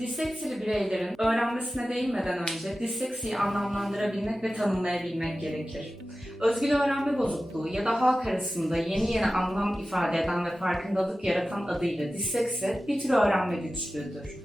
Disleksili bireylerin öğrenmesine değinmeden önce disleksiyi anlamlandırabilmek ve tanımlayabilmek gerekir. Özgül öğrenme bozukluğu ya da halk arasında yeni yeni anlam ifade eden ve farkındalık yaratan adıyla disleksi bir tür öğrenme güçlüğüdür.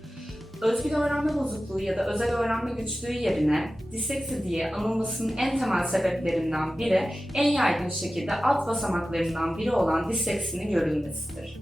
Özgül öğrenme bozukluğu ya da özel öğrenme güçlüğü yerine disleksi diye anılmasının en temel sebeplerinden biri en yaygın şekilde alt basamaklarından biri olan disleksinin görülmesidir.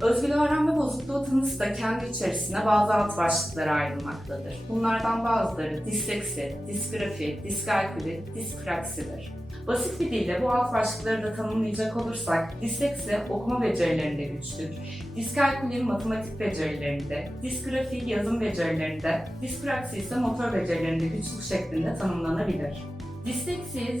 Özgül öğrenme bozukluğu tanısı da kendi içerisine bazı alt başlıklara ayrılmaktadır. Bunlardan bazıları disleksi, disgrafi, diskalküli, dispraksidir. Basit bir dille bu alt başlıkları da tanımlayacak olursak, disleksi okuma becerilerinde güçlük, diskalküli matematik becerilerinde, disgrafi yazım becerilerinde, dispraksi ise motor becerilerinde güçlük şeklinde tanımlanabilir. Disleksi,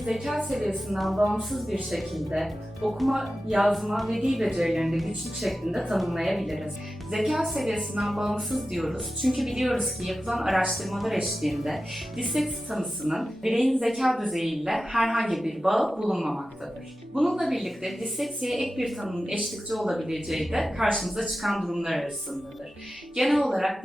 zeka seviyesinden bağımsız bir şekilde okuma, yazma ve dil becerilerinde güçlük şeklinde tanımlayabiliriz. Zeka seviyesinden bağımsız diyoruz çünkü biliyoruz ki yapılan araştırmalar eşliğinde disleksi tanısının bireyin zeka düzeyiyle herhangi bir bağı bulunmamaktadır. Bununla birlikte disleksiye ek bir tanımın eşlikçi olabileceği de karşımıza çıkan durumlar arasındadır. Genel olarak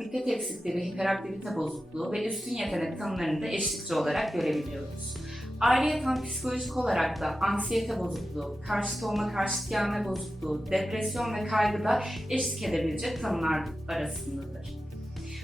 dikkat eksikliği ve hiperaktivite bozukluğu ve üstün yetenek tanımlarını da eşlikçi olarak görebiliyoruz. Ayrıyeten psikolojik olarak da anksiyete bozukluğu, karşıt olma karşıt gelme bozukluğu, depresyon ve kaygı da eşlik edebilecek tanımlar arasındadır.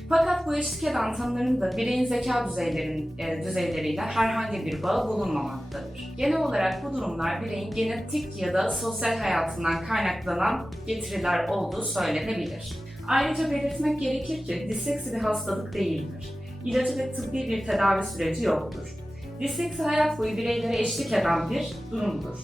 Fakat bu eşlik eden tanımların da bireyin zeka düzeylerin, e, düzeyleriyle herhangi bir bağı bulunmamaktadır. Genel olarak bu durumlar bireyin genetik ya da sosyal hayatından kaynaklanan getiriler olduğu söylenebilir. Ayrıca belirtmek gerekir ki disleksi bir hastalık değildir. İlacı ve tıbbi bir tedavi süreci yoktur. Disleksi hayat boyu bireylere eşlik eden bir durumdur.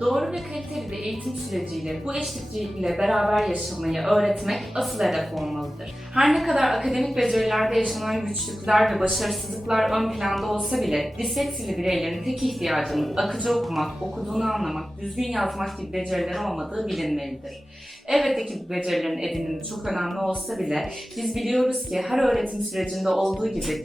Doğru ve kaliteli bir eğitim süreciyle bu eşlikçiyle beraber yaşamayı öğretmek asıl hedef olmalıdır. Her ne kadar akademik becerilerde yaşanan güçlükler ve başarısızlıklar ön planda olsa bile disleksili bireylerin tek ihtiyacının akıcı okumak, okuduğunu anlamak, düzgün yazmak gibi beceriler olmadığı bilinmelidir. Elbette ki bu becerilerin edinimi çok önemli olsa bile biz biliyoruz ki her öğretim sürecinde olduğu gibi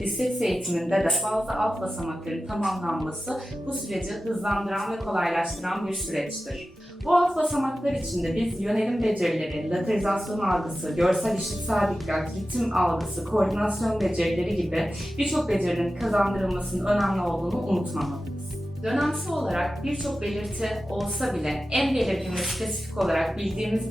disleksi eğitiminde de bazı alt basamakların tamamlanması bu süreci hızlandıran ve kolaylaştıran bir süreçtir. Bu alt basamaklar içinde biz yönelim becerileri, laterizasyon algısı, görsel işitsel dikkat, ritim algısı, koordinasyon becerileri gibi birçok becerinin kazandırılmasının önemli olduğunu unutmamalıyız. Dönemsel olarak birçok belirti olsa bile en belirgin ve spesifik olarak bildiğimiz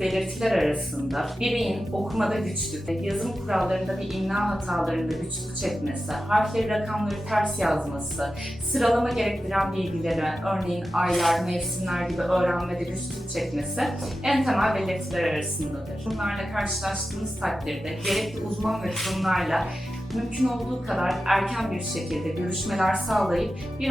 belirtiler arasında bireyin okumada güçlük, yazım kurallarında bir imla hatalarında güçlük çekmesi, harfleri rakamları ters yazması, sıralama gerektiren bilgileri, örneğin aylar, mevsimler gibi öğrenmede güçlük çekmesi en temel belirtiler arasındadır. Bunlarla karşılaştığınız takdirde gerekli uzman ve kurumlarla mümkün olduğu kadar erken bir şekilde görüşmeler sağlayıp bir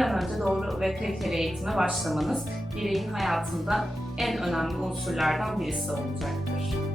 an önce doğru ve kaliteli eğitime başlamanız bireyin hayatında en önemli unsurlardan birisi olacaktır.